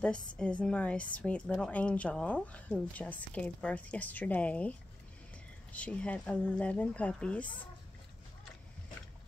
This is my sweet little angel who just gave birth yesterday. She had 11 puppies.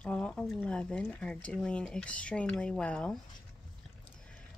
All 11 are doing extremely well.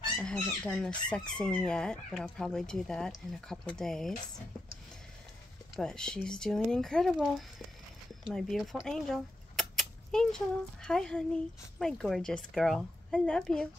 I haven't done the sexing yet, but I'll probably do that in a couple days. But she's doing incredible. My beautiful angel. Angel, hi honey. My gorgeous girl. I love you.